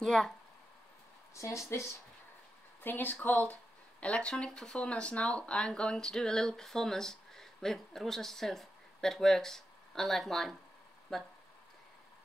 Yeah. Since this thing is called electronic performance, now I'm going to do a little performance with Ruusa's synth that works unlike mine. But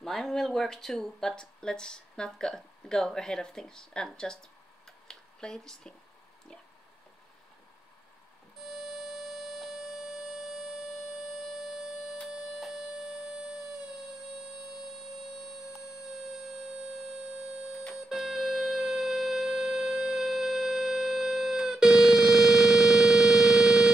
mine will work too, but let's not go, go ahead of things and just play this thing.